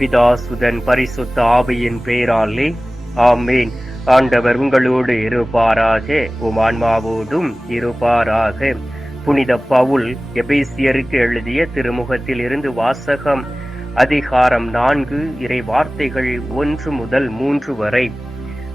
பிதாசுதன் பரிசுத்த ஆவியின் பெயராலே ஆமேன். ஆண்டவர் உங்களோடு இருப்பாராக. உம் ஆன்மாவோடும் இருப்பாராக. புனித பவுல் எபேசியருக்கு எழுதிய திருமுகத்தில் இருந்து வாசகம் அதிகாரம் நான்கு இறை வார்த்தைகள் ஒன்று முதல் மூன்று வரை.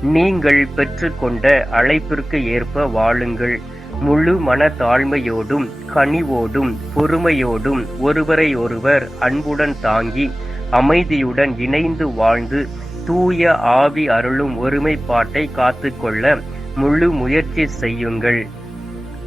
நீங்கள் பெற்றுக்கொண்ட அழைப்பிற்கு ஏற்ப வாழுங்கள். முழு மன தாழ்மையோடும் கனிவோடும் பொறுமையோடும் ஒருவரை ஒருவர் அன்புடன் தாங்கி அமைதியுடன் இணைந்து வாழ்ந்து தூய ஆவி அருளும் ஒருமைப்பாட்டை காத்துக்கொள்ள முழு முயற்சி செய்யுங்கள்.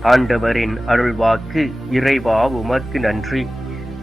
ஆண்டவரின் அருள்வாக்கு இறைவா உமக்கு நன்றி.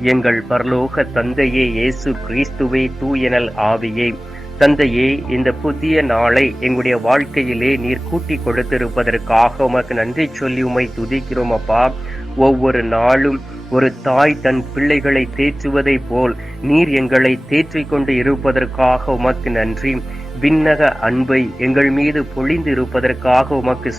எங்கள் பரலோக தந்தையே இயேசு கிறிஸ்துவே தூயனல் ஆவியே. தந்தையே இந்த புதிய நாளை எங்களுடைய வாழ்க்கையிலே நீர் கூட்டி கொடுத்திருப்பதற்காக உமக்கு நன்றி சொல்லி உமை துதிக்கிறோம் அப்பா. ஒவ்வொரு நாளும் ஒரு தாய் தன் பிள்ளைகளை தேற்றுவதைப் போல் நீர் எங்களை தேற்றிக் கொண்டு இருப்பதற்காக உமக்கு நன்றி. விண்ணக அன்பை எங்கள் மீது பொழிந்து இருப்பதற்காக உமக்கு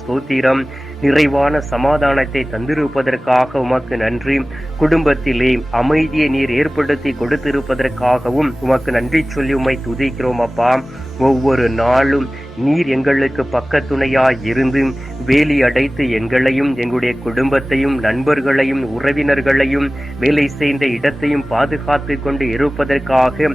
ஸ்தோத்திரம். நிறைவான சமாதானத்தை தந்திருப்பதற்காக உமக்கு நன்றி. குடும்பத்திலே அமைதியை நீர் ஏற்படுத்தி கொடுத்திருப்பதற்காகவும் உமக்கு நன்றி சொல்லி உமை துதிக்கிறோம் அப்பா. ஒவ்வொரு நாளும் நீர் எங்களுக்கு பக்கத்துணையாய் இருந்து வேலி அடைத்து எங்களையும் எங்களுடைய குடும்பத்தையும் நண்பர்களையும் உறவினர்களையும் வேலை செய்த இடத்தையும் பாதுகாத்து கொண்டு இருப்பதற்காக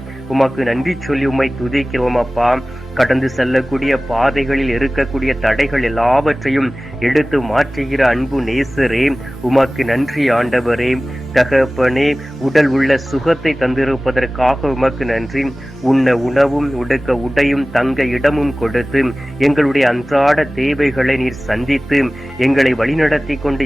உமக்கு நன்றி சொல்லி உமை துதிக்கிறோம் அப்பா. கடந்து செல்லக்கூடிய பாதைகளில் இருக்கக்கூடிய தடைகள் எல்லாவற்றையும் எடுத்து மாற்றுகிற அன்பு நேசரே உமக்கு நன்றி ஆண்டவரே. தகப்பனே உடல் உள்ள சுகத்தை தந்திருப்பதற்காக உமக்கு நன்றி. உண்ண உணவும் உடுக்க உடையும் தங்க இடமும் கொடுத்து எங்களுடைய அன்றாட தேவைகளை நீர் சந்தித்து எங்களை வழிநடத்தி கொண்டு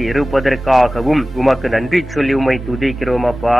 இருப்பதற்காகவும் உமக்கு நன்றி சொல்லி உமை துதிக்கிறோம் அப்பா.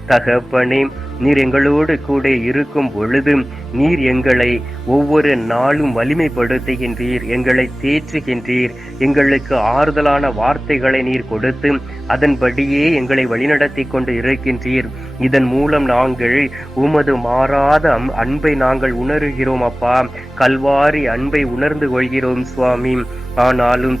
தகப்பனே நீர் எங்களோடு கூட இருக்கும் பொழுது நீர் எங்களை ஒவ்வொரு நாளும் வலிமைப்படுத்துகின்றீர் எங்களை தேற்றுகின்றீர். எங்களுக்கு ஆறுதலான வார்த்தைகளை நீர் கொடுத்து அதன்படியே எங்களை வழிநடத்தி கொண்டு இருக்கின்றீர். இதன் மூலம் நாங்கள் உமது மாறாத அன்பை நாங்கள் உணர்கிறோம் அப்பா. கல்வாரி அன்பை உணர்ந்து கொள்கிறோம் சுவாமி. ஆனாலும்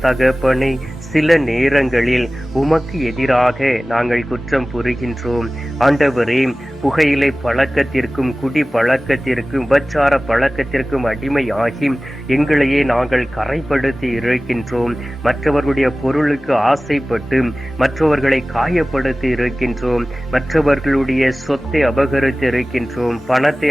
தகப்பனை சில நேரங்களில் உமக்கு எதிராக நாங்கள் குற்றம் புரிகின்றோம். ஆண்டவரே புகையிலை பழக்கத்திற்கும் குடி பழக்கத்திற்கும் உபச்சார பழக்கத்திற்கும் அடிமையாகி எங்களையே நாங்கள் கரைப்படுத்தி இருக்கின்றோம். மற்றவர்களுடைய பொருளுக்கு ஆசைப்பட்டு மற்றவர்களை காயப்படுத்தி இருக்கின்றோம். மற்றவர்களுடைய சொத்தை அபகரித்து இருக்கின்றோம். பணத்தை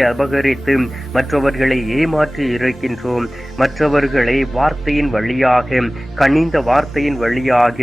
அபகரித்து மற்றவர்களை ஏமாற்றி இருக்கின்றோம். மற்றவர்களை வார்த்தையின் வழியாக கனிந்த வார்த்தையின் வழியாக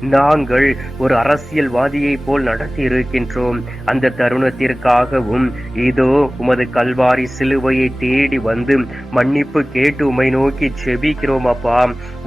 நாங்கள் ஒரு அரசியல்வாதியை போல் நடத்தி இருக்கின்றோம். அந்த தருணத்திற்காகவும் இதோ உமது கல்வாரி சிலுவையை தேடி வந்து வந்து மன்னிப்பு கேட்டு உமை நோக்கி செபிக்கிறோம் அப்பா.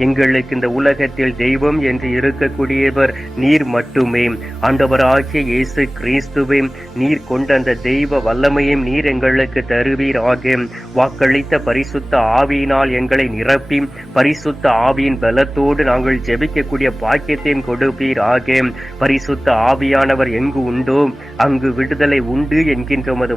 எங்களுக்கு இந்த உலகத்தில் தெய்வம் என்று இருக்கக்கூடியவர் நீர் மட்டுமே. ஆண்டவராகிய இயேசு கிறிஸ்துவே நீர் கொண்ட அந்த தெய்வ வல்லமையும் நீர் எங்களுக்கு தருவீராக. வாக்களித்த பரிசுத்த ஆவியினால் எங்களை நிரப்பி பரிசுத்த ஆவியின் பலத்தோடு நாங்கள் ஜெபிக்கக்கூடிய பாக்கியத்தையும் கொடுப்பீராக. பரிசுத்த ஆவியானவர் எங்கு உண்டோ அங்கு விடுதலை உண்டு என்கின்ற உமது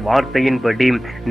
வார்த்தையின்படி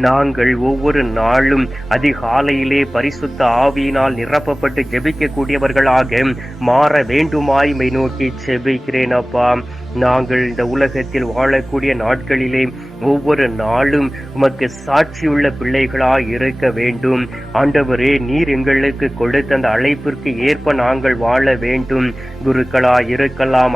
நாங்கள் ஒவ்வொரு நாளும் அதிகாலையிலே பரிசுத்த ஆவியினால் நிரப்பப்பட்டு ஜெபிக்கக்கூடியவர்களாக மாற வேண்டுமாய் மை நோக்கி ஜெபிக்கிறேன் அப்பா. நாங்கள் இந்த உலகத்தில் வாழக்கூடிய நாட்களிலே ஒவ்வொரு நாளும் உமக்கு சாட்சியுள்ள பிள்ளைகளாய் இருக்க வேண்டும். ஆண்டவரே நீர் எங்களுக்கு கொடுத்த அந்த அழைப்பிற்கு ஏற்ப நாங்கள் வாழ வேண்டும். குருக்களாய் இருக்கலாம்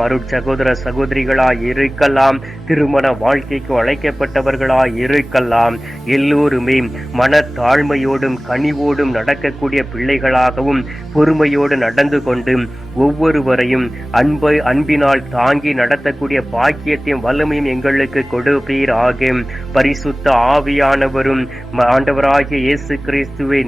அருட்சகோதர சகோதரிகளாய் இருக்கலாம் திருமண வாழ்க்கைக்கு அழைக்கப்பட்டவர்களாய் இருக்கலாம். எல்லோருமே மன தாழ்மையோடும் கனிவோடும் நடக்கக்கூடிய பிள்ளைகளாகவும் பொறுமையோடு நடந்து கொண்டு ஒவ்வொருவரையும் அன்பை அன்பினால் தாங்கி நடத்த நடத்தக்கூடிய பாக்கியத்தையும் வல்லமையும் எங்களுக்கு கொடுப்பீர் ஆகும் பரிசுத்த ஆவியானவரும் ஆண்டவராகிய இயேசு கிறிஸ்துவை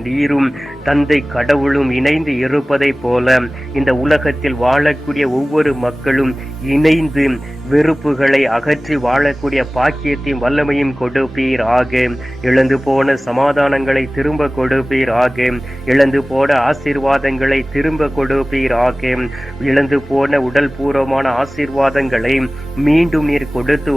நீரும் தந்தை கடவுளும் இணைந்து இருப்பதை போல இந்த உலகத்தில் வாழக்கூடிய ஒவ்வொரு மக்களும் இணைந்து வெறுப்புகளை அகற்றி வாழக்கூடிய பாக்கியத்தையும் வல்லமையும் கொடுப்பீர் ஆகும் இழந்து போன சமாதானங்களை திரும்ப கொடுப்பீர் ஆகும் இழந்து போன ஆசீர்வாதங்களை திரும்ப கொடுப்பீர் ஆகும் இழந்து போன உடல் பூர்வமான ஆசீர்வாதங்களை மீண்டும் நீர் கொடுத்து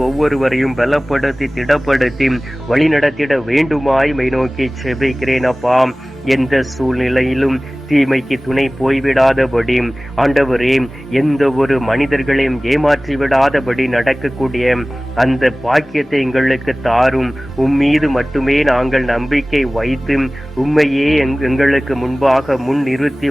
ஒவ்வொருவரையும் பலப்படுத்தி திடப்படுத்தி வழிநடத்திட வேண்டுமாய் மை நோக்கி செபிக்கிறேன் அப்பா. எந்த சூழ்நிலையிலும் தீமைக்கு துணை போய்விடாதபடி. ஆண்டவரே எந்த ஒரு மனிதர்களையும் ஏமாற்றி விடாதபடி நடக்கக்கூடிய அந்த பாக்கியத்தை எங்களுக்கு தாரும். உம்மீது மட்டுமே நாங்கள் நம்பிக்கை வைத்து உண்மையே எங்- எங்களுக்கு முன்பாக முன் நிறுத்தி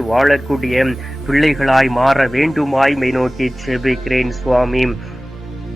வாழக்கூடிய பிள்ளைகளாய் மாற வேண்டுமாய் மை நோக்கி செபிக்கிறேன் சுவாமி.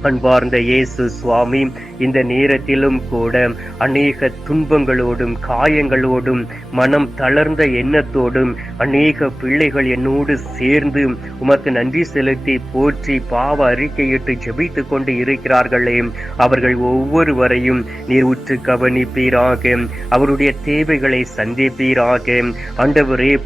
அன்பார்ந்த இயேசு சுவாமி இந்த நேரத்திலும் கூட அநேக துன்பங்களோடும் காயங்களோடும் மனம் தளர்ந்த எண்ணத்தோடும் அநேக பிள்ளைகள் என்னோடு சேர்ந்து உமக்கு நன்றி செலுத்தி போற்றி பாவ அறிக்கையிட்டு ஜெபித்துக் கொண்டு இருக்கிறார்களே. அவர்கள் ஒவ்வொருவரையும் நீர் உற்று கவனிப்பீராக. அவருடைய தேவைகளை சந்திப்பீராக. ஆண்டவரே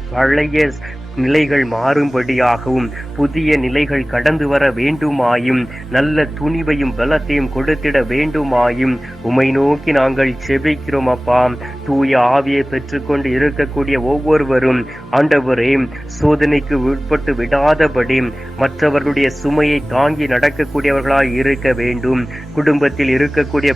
பழைய நிலைகள் மாறும்படியாகவும் புதிய நிலைகள் கடந்து வர வேண்டுமாயும் நல்ல துணிவையும் பலத்தையும் கொடுத்திட வேண்டுமாயும் உமை நோக்கி நாங்கள் செபிக்கிறோம் அப்பா. தூய ஆவியை பெற்றுக்கொண்டு இருக்கக்கூடிய ஒவ்வொருவரும் ஆண்டவரே சோதனைக்கு உட்பட்டு விடாதபடி மற்றவர்களுடைய சுமையை தாங்கி நடக்கக்கூடியவர்களாய் இருக்க வேண்டும். குடும்பத்தில் இருக்கக்கூடிய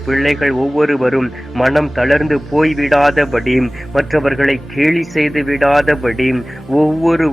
பிள்ளைகள் ஒவ்வொருவரும் மனம் தளர்ந்து போய்விடாதபடி மற்றவர்களை கேலி செய்து விடாதபடி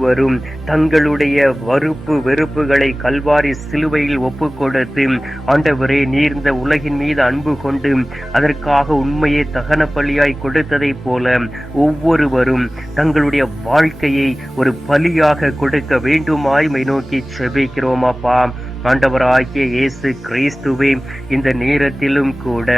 ஒவ்வொருவரும் தங்களுடைய வறுப்பு வெறுப்புகளை கல்வாரி சிலுவையில் ஒப்பு கொடுத்து ஆண்டவரே நீர்ந்த உலகின் மீது அன்பு கொண்டு அதற்காக உண்மையை தகன பலியாய் கொடுத்ததைப் போல ஒவ்வொருவரும் தங்களுடைய வாழ்க்கையை ஒரு பலியாக கொடுக்க வேண்டுமாய் மை நோக்கி செபிக்கிறோம் அப்பா ஆண்டவராகிய இயேசு கிறிஸ்துவே இந்த நேரத்திலும் கூட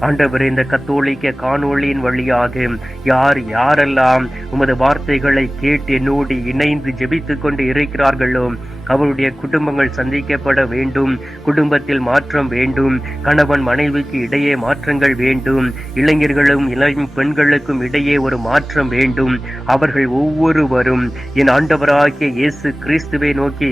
ஆண்டவர் இந்த கத்தோலிக்க காணொளியின் வழியாக யார் யாரெல்லாம் உமது வார்த்தைகளை கேட்டு என்னோடு இணைந்து ஜெபித்துக் கொண்டு இருக்கிறார்களோ அவருடைய குடும்பங்கள் சந்திக்கப்பட வேண்டும் குடும்பத்தில் மாற்றம் வேண்டும் கணவன் மனைவிக்கு இடையே மாற்றங்கள் வேண்டும் இளைஞர்களும் இளம் பெண்களுக்கும் இடையே ஒரு மாற்றம் வேண்டும். அவர்கள் ஒவ்வொருவரும் என் ஆண்டவராகிய இயேசு கிறிஸ்துவை நோக்கி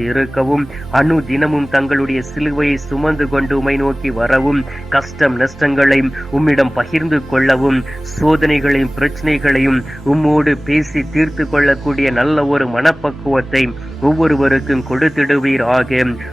இருக்கவும் அணு தினமும் தங்களுடைய சிலுவையை சுமந்து கொண்டு உமை நோக்கி வரவும் கஷ்டம் நஷ்டங்களை உம்மிடம் பகிர்ந்து கொள்ளவும் சோதனைகளையும் பிரச்சனைகளையும் உம்மோடு பேசி தீர்த்து கொள்ளக்கூடிய நல்ல ஒரு மனப்பக்குவத்தை ஒவ்வொருவருக்கும் கொடுத்திடுவீர் ஆக.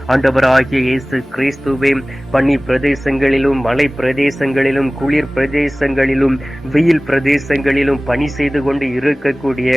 ஆண்டவராகிய இயேசு கிறிஸ்துவே பனி பிரதேசங்களிலும் மலை பிரதேசங்களிலும் குளிர் பிரதேசங்களிலும் வெயில் பிரதேசங்களிலும் பணி செய்து கொண்டு இருக்கக்கூடிய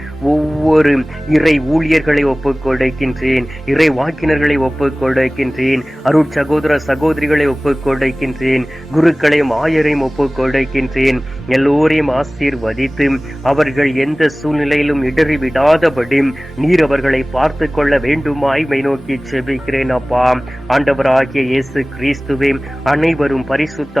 ஒவ்வொரு இறை ஊழியர்களை ஒப்புக் கொடுக்கின்றேன் இறை வாக்கினர்களை ஒப்புக் கொடுக்கின்றேன் அருட் சகோதர சகோதரிகளை ஒப்புக் கொடுக்கின்றேன் குருக்களையும் ஆயரையும் ஒப்புக் கொடுக்கின்றேன் எல்லோரையும் ஆசீர்வதித்து அவர்கள் எந்த சூழ்நிலையிலும் இடறிவிடாதபடி நீர் அவர்களை பார்த்து கொள்ள வேண்டுமாய் மை நோக்கி செபிக்கிறேன் அப்பா. ஆண்டவராகிய இயேசு கிறிஸ்துவே அனைவரும் பரிசுத்த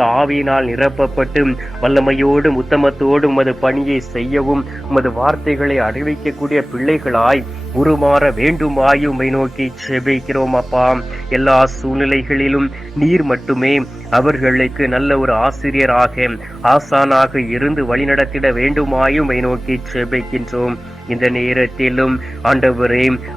ஆவியினால் நிரப்பப்பட்டு வல்லமையோடும் உத்தமத்தோடும் உமது பணியை செய்யவும் உமது வார்த்தைகளை அறிவிக்கக்கூடிய பிள்ளைகளாய் உருமாற வேண்டுமாய் உம்மை நோக்கி செபிக்கிறோம் அப்பா. எல்லா சூழ்நிலைகளிலும் நீர் மட்டுமே அவர்களுக்கு நல்ல ஒரு ஆசிரியராக ஆசானாக இருந்து வழிநடத்திட வேண்டுமாயும் நோக்கி செபிக்கின்றோம். இந்த நேரத்திலும் ஆண்டவரே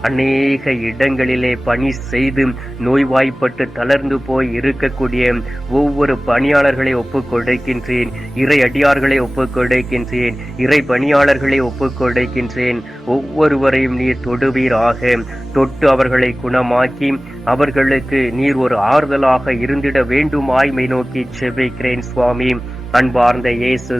அநேக இடங்களிலே பணி செய்து நோய்வாய்ப்பட்டு தளர்ந்து போய் இருக்கக்கூடிய ஒவ்வொரு பணியாளர்களை ஒப்புக் கொடுக்கின்றேன். இறை அடியார்களை ஒப்புக் கொடுக்கின்றேன். இறை பணியாளர்களை ஒப்புக் கொடுக்கின்றேன். ஒவ்வொருவரையும் நீர் தொடுவீராக. தொட்டு அவர்களை குணமாக்கி அவர்களுக்கு நீர் ஒரு ஆறுதலாக இருந்திட வேண்டுமாய் மை நோக்கி செவிக்கிறேன் சுவாமி. அன்பார்ந்த இயேசு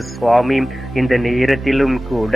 சுவாமி இந்த நேரத்திலும் கூட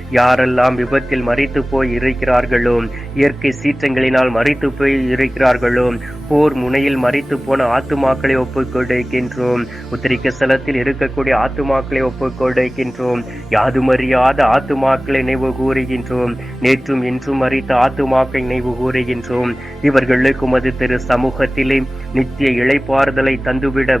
யாரெல்லாம் விபத்தில் மறித்து போய் இருக்கிறார்களோ இயற்கை சீற்றங்களினால் மறித்து போய் இருக்கிறார்களோ போர் முனையில் மறித்து போன ஆத்துமாக்களை ஒப்புக்கொடுக்கின்றோம். உத்திரிக்க ஸ்தலத்தில் இருக்கக்கூடிய ஆத்துமாக்களை ஒப்புக்கொடுக்கின்றோம். யாதுமறியாத ஆத்துமாக்களை நினைவு கூறுகின்றோம். நேற்றும் இன்றும் மறித்த ஆத்துமாக்களை நினைவு கூறுகின்றோம். இவர்களுக்கு உமது திரு சமூகத்திலே நித்திய இளைப்பாறுதலை தந்துவிட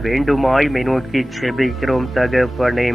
வேண்டுமாய் நோக்கி செபிக்கிறோம். தகப்பனே.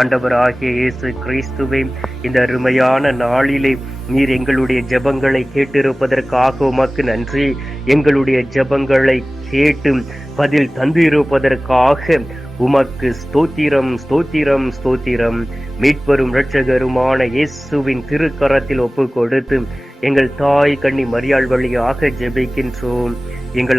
ஆண்டவராகிய இயேசு கிறிஸ்துவே இந்த அருமையான நாளிலே நீர் எங்களுடைய ஜபங்களை கேட்டிருப்பதற்காக உமக்கு நன்றி. எங்களுடைய ஜபங்களை கேட்டு பதில் தந்திருப்பதற்காக உமக்கு ஸ்தோத்திரம் ஸ்தோத்திரம் ஸ்தோத்திரம். மீட்பெரும் இரட்சகருமான இயேசுவின் திருக்கரத்தில் ஒப்பு கொடுத்து எங்கள் தாய் கண்ணி மரியாள் வழியாக ஜெபிக்கின்றோம். எங்கள்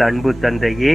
அன்பு தந்தையே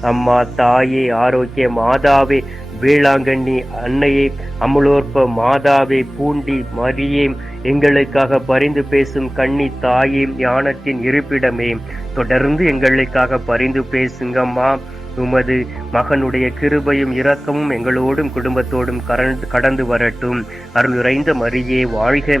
அம்மா தாயே ஆரோக்கிய மாதாவே வேளாங்கண்ணி அன்னையே அமுலோற்ப மாதாவே பூண்டி மரியே எங்களுக்காக பரிந்து பேசும் கண்ணி தாயே ஞானத்தின் இருப்பிடமே. தொடர்ந்து எங்களுக்காக பரிந்து பேசுங்கம்மா. உமது மகனுடைய கிருபையும் இரக்கமும் எங்களோடும் குடும்பத்தோடும் கடந்து வரட்டும். அருள் நிறைந்த மரியே வாழ்க